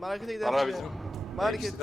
Markete gidelim. Para bizim. Market.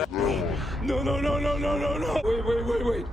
No no no no no no no. Wait wait wait wait.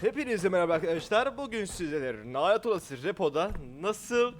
Hepinize merhaba arkadaşlar. Bugün sizlere Nayat Olası Repo'da nasıl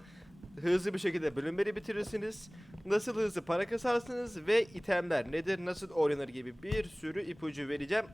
hızlı bir şekilde bölümleri bitirirsiniz, nasıl hızlı para kasarsınız ve itemler nedir, nasıl oynanır gibi bir sürü ipucu vereceğim.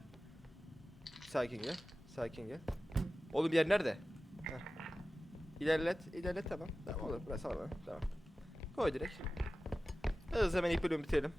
Sakin gel, sakin gel. Oğlum yer nerede? İlerlet, ilerlet tamam. Tamam olur, burası tamam. Tamam. Koy direkt. Hızlı hemen ilk bölümü bitirelim.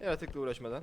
Yaratıkla uğraşmadan.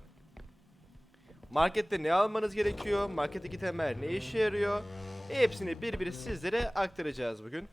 Markette ne almanız gerekiyor? Marketteki temel ne işe yarıyor? Hepsini bir bir sizlere aktaracağız bugün.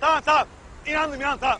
Tamam tamam. İnandım inan tamam.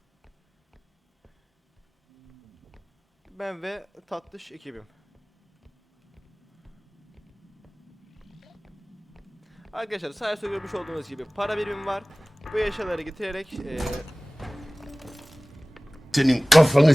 Ben ve tatlış ekibim. Arkadaşlar sahaya görmüş olduğunuz gibi para birimi var. Bu eşyaları getirerek eee Senin kafanı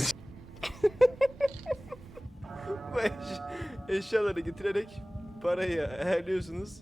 bu eş- eşyaları getirerek parayı ayarlıyorsunuz.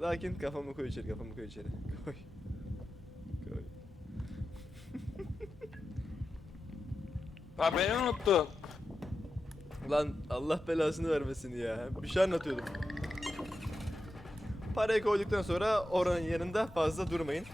Lakin kafamı koy içeri, kafamı koy içeri. Koy. Koy. Ha beni unuttun. Lan Allah belasını vermesin ya. Bir şey anlatıyordum. Parayı koyduktan sonra oranın yanında fazla durmayın.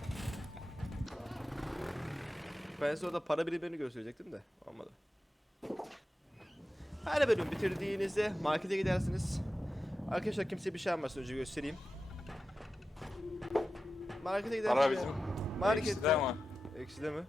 Ben size orada para birimlerini gösterecektim de olmadı. Her bölüm bitirdiğinizde markete gidersiniz. Arkadaşlar kimse bir şey almasın önce göstereyim. Markete gidersiniz. Para bizim. Markette. Ekside ama. Ekside mi?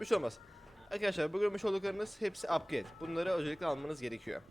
Bir şey olmaz. Arkadaşlar bu görmüş olduklarınız hepsi upgrade. Bunları özellikle almanız gerekiyor.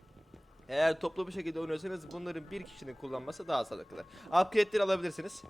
Eğer toplu bir şekilde oynuyorsanız bunların bir kişinin kullanması daha sağlıklı. Upgrade'leri alabilirsiniz.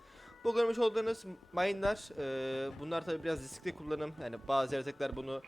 Bu görmüş olduğunuz mine'lar, e, bunlar tabi biraz riskli kullanım. Yani bazı yaratıklar bunu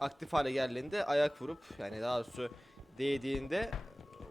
aktif hale geldiğinde ayak vurup yani daha doğrusu değdiğinde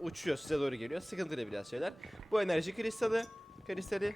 uçuyor size doğru geliyor. Sıkıntılı biraz şeyler. Bu enerji kristali, kristali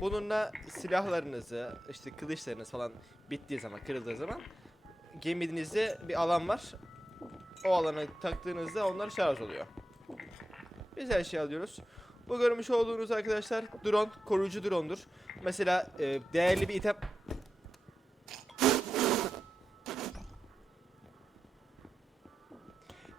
bununla silahlarınızı, işte kılıçlarınız falan bittiği zaman, kırıldığı zaman geminizde bir alan var. O alana taktığınızda onlar şarj oluyor. Biz her şeyi alıyoruz. Bu görmüş olduğunuz arkadaşlar drone, koruyucu drone'dur. Mesela e, değerli bir item...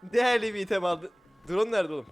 değerli bir item aldı. Drone nerede oğlum?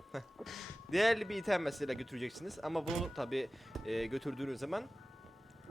Değerli bir item mesela götüreceksiniz ama bunu tabi götürdüğünüz zaman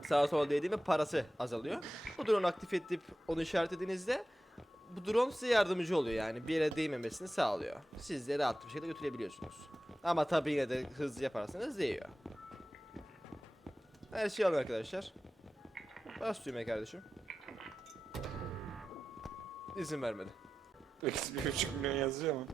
sağa sola değdiğinde parası azalıyor. Bu drone aktif edip onu işaretlediğinizde bu drone size yardımcı oluyor yani bir yere değmemesini sağlıyor. Siz de rahat bir şekilde götürebiliyorsunuz. Ama tabii yine de hızlı yaparsanız değiyor. Her şeyi alın arkadaşlar. Bas düğmeye kardeşim. İzin vermedi. Eksi bir buçuk milyon yazıyor ama.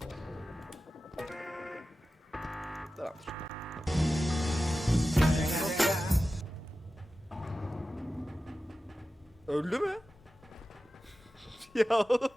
Tamamdır. Öldü mü? ya oğlum.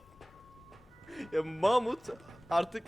Ya Mahmut artık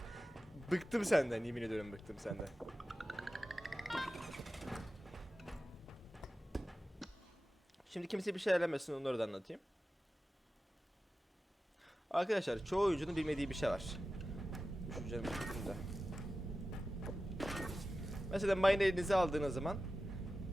bıktım senden yemin ediyorum bıktım senden. Şimdi kimse bir şey elemesin onları da anlatayım. Arkadaşlar çoğu oyuncunun bilmediği bir şey var. Düşüncelim da. Mesela mine elinize aldığınız zaman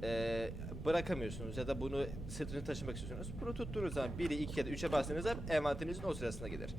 eee, bırakamıyorsunuz ya da bunu sırtını taşımak istiyorsunuz. Bunu tuttuğunuz zaman 1'i 2 ya da 3'e bastığınızda envanterinizin o sırasına gelir.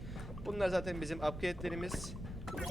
Bunlar zaten bizim upgrade'lerimiz.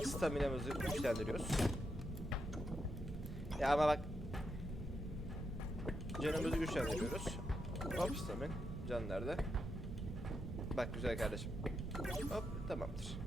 Staminamızı güçlendiriyoruz. Ya ama bak canımızı güçlendiriyoruz. Hop stamin. Can nerede? Bak güzel kardeşim. Hop tamamdır.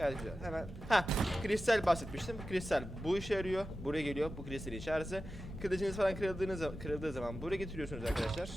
Gayet. Hemen. Ha, kristal bahsetmiştim. Kristal bu işe yarıyor. Buraya geliyor. Bu kristalin içerisi. Kılıcınız falan kırıldığınız kırıldığı zaman buraya getiriyorsunuz arkadaşlar.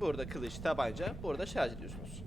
Burada kılıç, tabanca, burada şarj ediyorsunuz.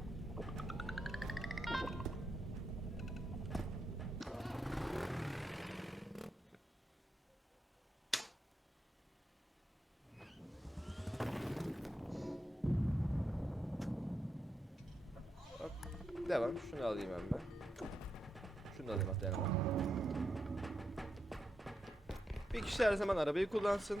Kişi her zaman arabayı kullansın.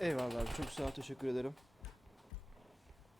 Eyvallah abi, çok sağ ol teşekkür ederim.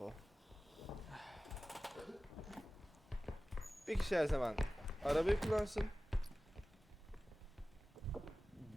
Oh. Bir kişi her zaman arabayı kullansın.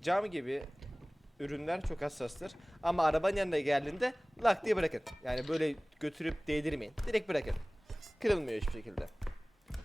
Cam gibi ürünler çok hassastır. Ama arabanın yanına geldiğinde lak diye bırakın. Yani böyle götürüp değdirmeyin. Direkt bırakın. Kırılmıyor hiçbir şekilde.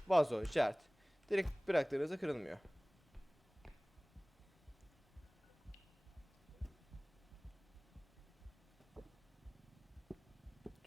Vazo, şart. Direkt bıraktığınızda kırılmıyor.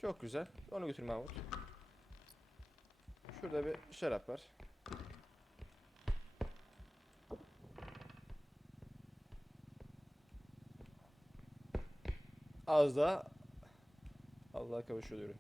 Çok güzel. Onu götür Mahmut. Şurada bir şarap var. Az daha Allah'a kavuşuyor diyorum.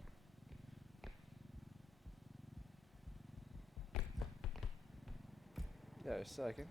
Evet sakin.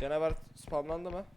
Canavar spamlandı mı?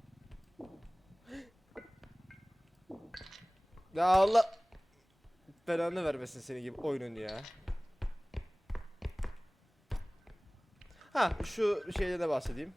Ya Allah belanı vermesin seni gibi oyunun ya. Ha şu şeyde de bahsedeyim.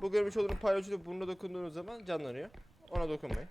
Bu görmüş olduğunuz paylaşıcı burnuna dokunduğunuz zaman canlanıyor. Ona dokunmayın.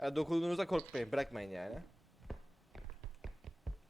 Yani dokunduğunuzda korkmayın, bırakmayın yani.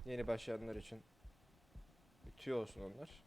Yeni başlayanlar için tüy olsun onlar.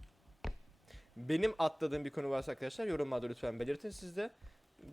Benim atladığım bir konu varsa arkadaşlar yorumlarda lütfen belirtin siz de.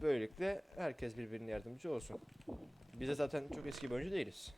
Böylelikle herkes birbirine yardımcı olsun. Biz de zaten çok eski bir oyuncu değiliz.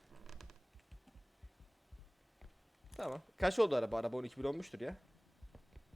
Tamam. Kaç oldu araba? Araba 12 bin olmuştur ya.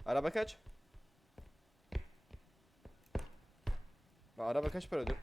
Araba kaç? Araba kaç para dur?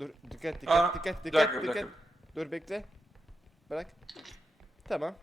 Dur dikkat dikkat Aa, dikkat dikkat dakika, dikkat. dakika. Dur bekle. Bırak. Tamam.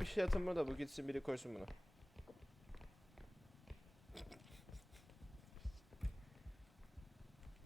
Bir şey atın da bu gitsin biri koysun bunu.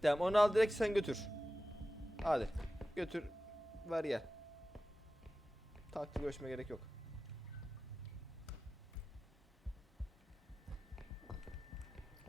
Tamam onu al direkt sen götür. Hadi götür ver gel. Taktik ölçme gerek yok.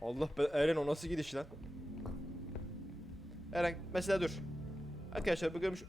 Allah be Eren o nasıl gidiş lan? Eren mesela dur. Arkadaşlar bu görmüş...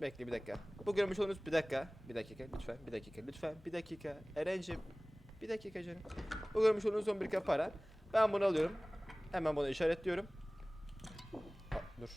Bekle bir dakika. Bu görmüş olduğunuz bir dakika. Bir dakika lütfen. Bir dakika lütfen. Bir dakika. Eren'cim. Bir dakika canım. Bu görmüş olduğunuz 11 para. Ben bunu alıyorum. Hemen bunu işaretliyorum. Aa, dur.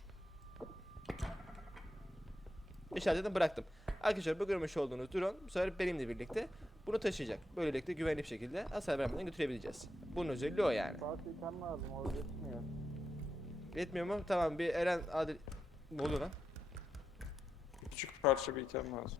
İşaretledim bıraktım. Arkadaşlar bu görmüş olduğunuz drone bu sefer benimle birlikte bunu taşıyacak. Böylelikle güvenli bir şekilde hasar vermeden götürebileceğiz. Bunun özelliği o yani. Fatih item lazım orada yetmiyor. Yetmiyor mu? Tamam bir Eren Adil... Ne oluyor lan? Küçük parça bir item lazım.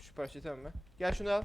Şu parçayı tamam mı? Gel şunu al.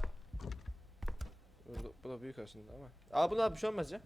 Bu da, bu da büyük aslında ama. Al bunu al bir şey olmaz ya.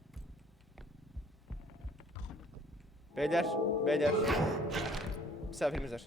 Beyler, beyler. Misafirimiz var.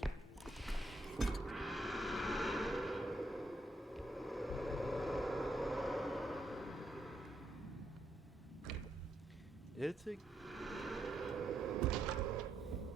Yaratık.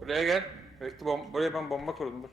Buraya gel. Bekle bom buraya ben bomba kurdum dur.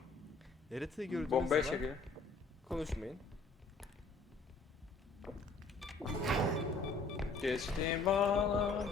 Yaratığı gördüğünüz Bombaya zaman çekeyim. konuşmayın. Geçtim bana.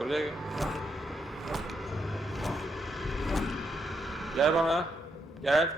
Buraya gel. Gel bana. Gel.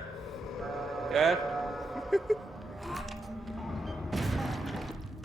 Gel.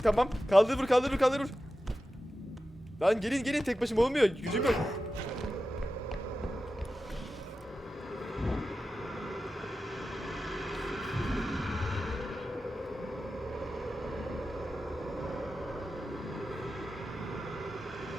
Tamam. Kaldır vur kaldır vur kaldır vur. Lan gelin gelin tek başıma olmuyor. Gücüm yok.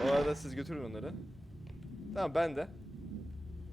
O arada siz götürün onları. Tamam ben de.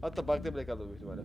Hatta bakta bile kaldı büyük ihtimalle.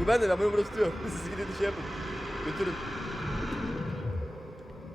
Bu ben de ben bunu burada tutuyorum. Siz gidin şey yapın. Götürün.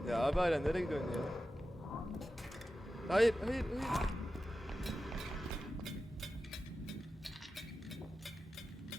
Ya abi hala nereye gidiyorsun ya? Hayır, hayır, hayır.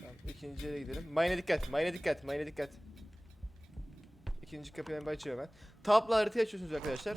Tamam, ikinci yere gidelim. Mine'e dikkat, mine'e dikkat, mine'e dikkat. İkinci kapıyı ben açıyorum hemen. Tapla haritayı açıyorsunuz arkadaşlar.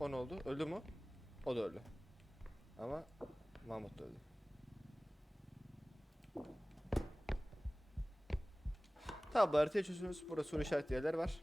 O ne oldu? Öldü mü? O da öldü. Ama Mahmut da öldü. Tablo haritayı çözüyorsunuz. Burada soru işaretli yerler var.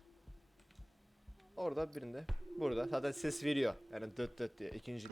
Orada birinde. Burada. Zaten ses veriyor. Yani dıt dıt diye. İkinci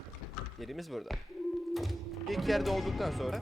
yerimiz burada. İlk yerde olduktan sonra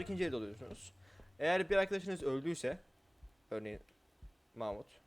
ikinci yerde oluyorsunuz. Eğer bir arkadaşınız öldüyse örneğin Mahmut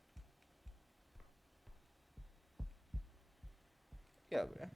Gel buraya.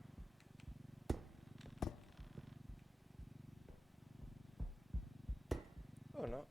Onu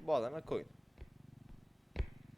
bu alana koyun.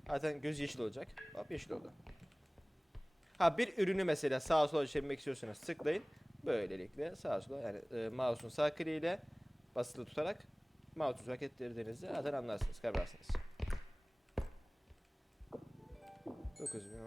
Zaten göz yeşil olacak. Hop yeşil oldu. Ha bir ürünü mesela sağa sola çevirmek istiyorsanız tıklayın. Böylelikle sağa sola yani e, mouse'un sağ kliğiyle basılı tutarak mouse'u hareket ettirdiğinizde zaten anlarsınız, kavrarsınız. 9 bin.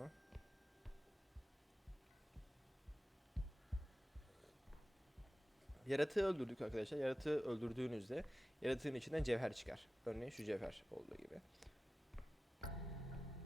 Yaratığı öldürdük arkadaşlar. Yaratığı öldürdüğünüzde yaratığın içinden cevher çıkar. Örneğin şu cevher olduğu gibi.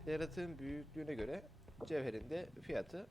Yaratığın büyüklüğüne göre cevherin de fiyatı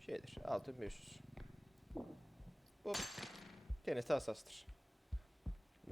şeydir. 6500. Bu kendisi hassastır.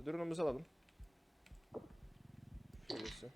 Drone'umuzu alalım. Şurası.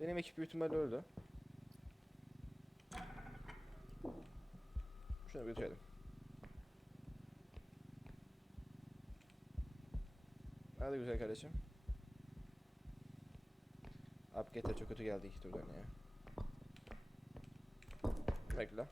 Benim ekip büyük ihtimalle öldü. Şunu götürelim. Hadi güzel kardeşim. Upgrade de çok kötü geldi iki turdan ya. Bekle.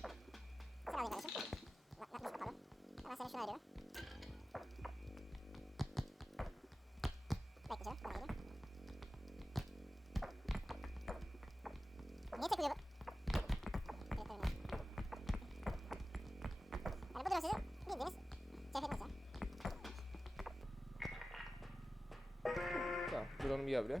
Drone'um gel buraya.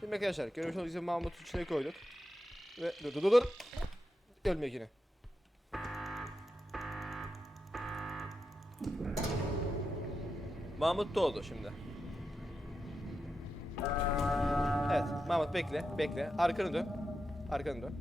Şimdi arkadaşlar görmüş olduğunuz gibi Mahmut'u içine koyduk. Ve dur dur dur dur. Ölmek yine. Mahmut doğdu şimdi. Evet Mahmut bekle bekle. Arkanı dön. Arkanı dön.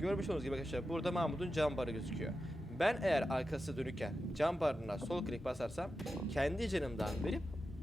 Görmüş olduğunuz gibi arkadaşlar burada Mahmut'un cam barı gözüküyor. Ben eğer arkası dönükken cam barına sol klik basarsam kendi canımdan verip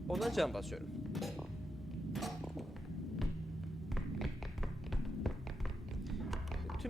ona cam basıyorum.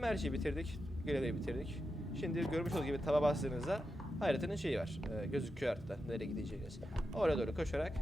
Tüm her şeyi bitirdik. Görevleri bitirdik. Şimdi görmüş olduğunuz gibi taba bastığınızda haritanın şeyi var. e, gözüküyor haritada nereye gideceğiniz. Oraya doğru koşarak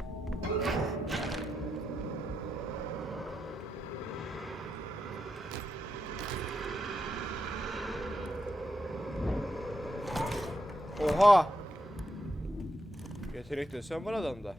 Oha! Yetenek desem var adamda.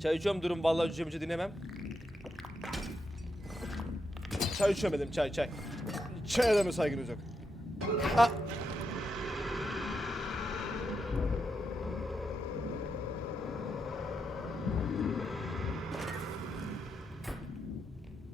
Çay içiyorum durum vallahi cücemci dinlemem. Çay içiyorum dedim çay çay. Çaya da mı saygınız yok? Ah!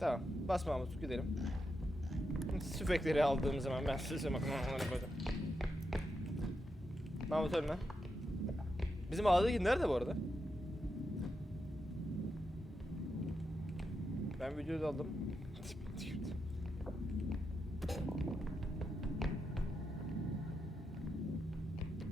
Tamam. Bas Mahmut gidelim. Tüfekleri aldığım zaman ben size bakmam koydum. Mahmut ölme. Bizim ağdaki nerede bu arada? Ben videoyu aldım.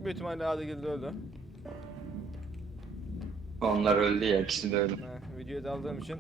Büyük ihtimalle Adegil de öldü. Onlar öldü ya ikisi de öldü. Ha, videoyu da aldığım için.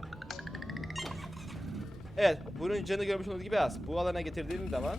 Evet, bunun canı görmüş olduğunuz gibi az. Bu alana getirdiğim zaman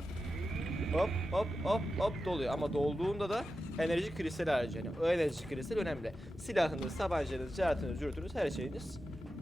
hop hop hop hop doluyor. Ama dolduğunda da enerji kristali harcanıyor. O enerji kristali önemli. Silahınız, tabancanız, cartınız, cürtünüz her şeyiniz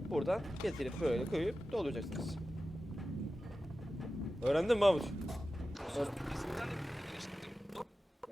buradan getirip böyle koyup dolduracaksınız. Öğrendin mi Mahmut?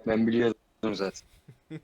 Ben biliyordum zaten.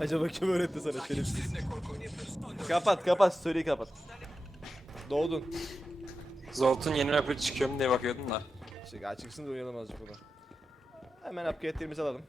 Acaba kim öğretti sana şerefsiz? kapat kapat story'i kapat. Doğdun. Zolt'un yeni rapörü çıkıyor mu diye bakıyordum da. Çık, çıksın da uyuyalım azıcık onu. Hemen upgrade'lerimizi alalım.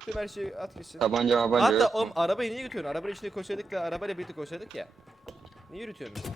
Tüm her şeyi at gitsin. Tabanca mabanca Hatta yok oğlum mu? arabayı niye götürüyorsun? Arabanın içinde koşsaydık da arabayla birlikte koşsaydık ya. Niye yürütüyorsun bizi?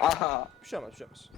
Aha! Bir şey olmaz, bir şey olmaz.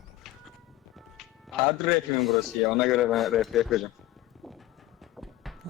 Hard rap mi burası ya? Ona göre ben rap yapacağım.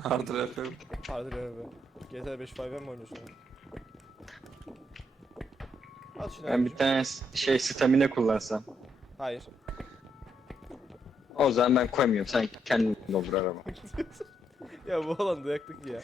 Hard rapör. Hadi be be. GTA 5 5 mi oynuyorsun? Al şunu Ben bir abicim. tane s- şey stamina kullansam. Hayır. O zaman ben koymuyorum. Sen kendin doldur araba. ya bu olan dayaklık ya.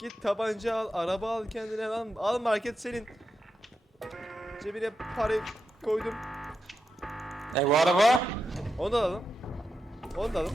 Git tabanca al, araba al kendine lan. Al market senin. Cebine parayı koydum. E bu araba? Onu da alalım. Onu da alalım.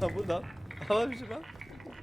Ha bunu da al. Al abiciğim al.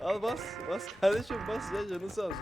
Al bas. Bas kardeşim bas ya canın sağ olsun.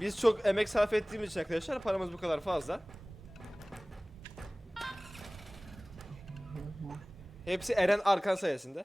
Biz çok emek sarf ettiğimiz için arkadaşlar paramız bu kadar fazla. Hepsi Eren Arkan sayesinde.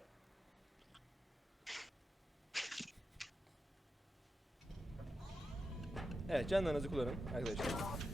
Evet canlarınızı kullanın arkadaşlar.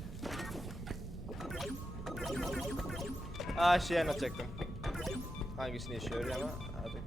Aa şey anlatacaktım. Hangisini yaşıyor ama artık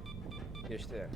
geçti yani.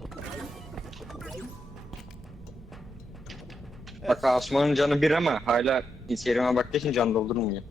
Evet. Bak Asuman'ın canı bir ama hala Instagram'a baktığı için can doldurmuyor.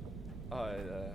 Hayda.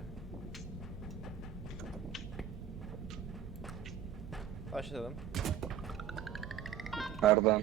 Başlayalım. Pardon.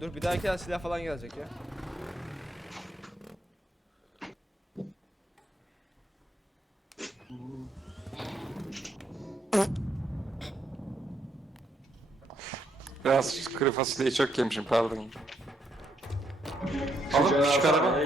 Dur bir dahaki silah falan gelecek ya. Biraz kuru fasulyeyi çok yemişim pardon. Oğlum küçük araba.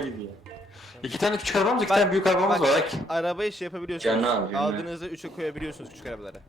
İki tane küçük arabamız, iki Bak- tane büyük arabamız bak- var. Bak, Arabayı şey yapabiliyorsunuz. Al, canı. Aldığınızda 3'e koyabiliyorsunuz küçük arabaları.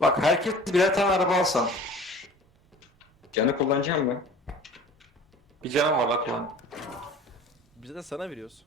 bak herkes birer tane araba alsan. Canı kullanacağım mı? Bir canım var bak lan. Biz de sana veriyoruz.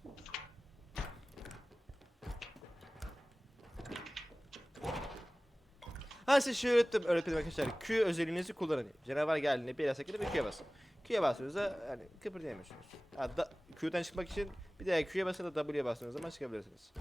Ha size şey öğrettim öğretmenim arkadaşlar. Q özelliğinizi kullanın. Canavar geldiğinde bir yasak bir Q'ye basın. Q'ye bastığınızda hani kıpırdayamıyorsunuz. Ha, da, Q'dan çıkmak için bir daha Q'ye basın da W'ye bastığınız zaman çıkabilirsiniz.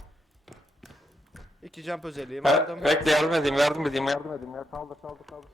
İki jump özelliğim Ha, aldım. bekle yardım edeyim, yardım edeyim, yardım edeyim. Ya kaldır, kaldır, kaldır.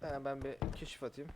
Ha, ben bir keşif atayım.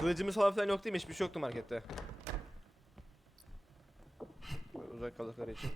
Kılıcımız falan filan yok değil mi? Hiçbir şey yoktu markette. Böyle Uzak kaldıkları için.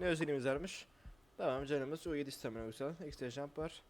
Ne özelliğimiz varmış? Tamam canımız o 7 stamina güzel. Extra jump var.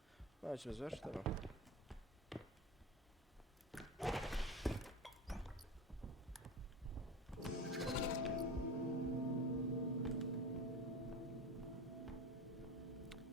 Maaşımız var. Tamam.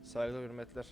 Saygılı hürmetler.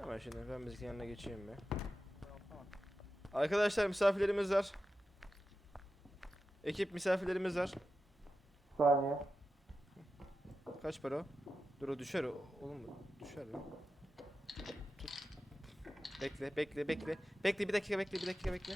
Hemen şimdi ben müzikin yanına geçeyim bir. Arkadaşlar misafirlerimiz var. Ekip misafirlerimiz var. Saniye. Kaç para? Dur o düşer o. Oğlum düşer lan. Tut. Bekle bekle bekle. Bekle bir dakika bekle bir dakika bekle.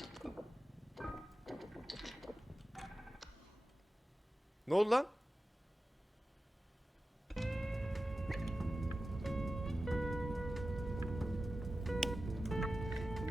Ne oldu lan?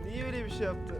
Niye öyle bir şey yaptı?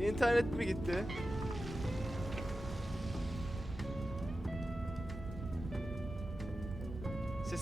İnternet mi gitti?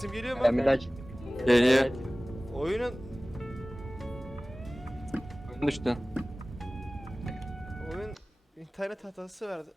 Sesim geliyor mu? Daha Geliyor. Oyunun Düştün. oyun internet hatası verdi.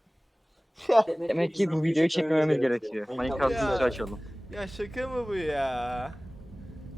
Demek ki bu videoyu çekmememiz gerekiyor. Ya. Minecraft'ı açalım. Ya şaka mı bu ya?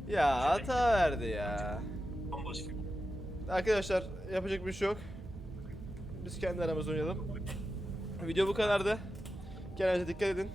Ya hata verdi ya. Arkadaşlar yapacak bir şey yok. Biz kendi aramızda oynayalım. Video bu kadardı. Kendinize dikkat edin.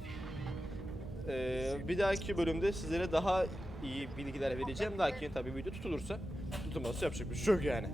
Ee, bir dahaki bölümde sizlere daha iyi bilgiler vereceğim. Dahaki tabii video tutulursa tutulmazsa yapacak bir şey yok yani.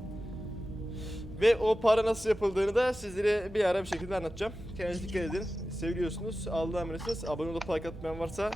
Ve o para nasıl yapıldığını da sizlere bir ara bir şekilde anlatacağım. Kendinize dikkat edin. Seviyorsunuz. Allah'a emanetsiniz. Abone olup like atmayan varsa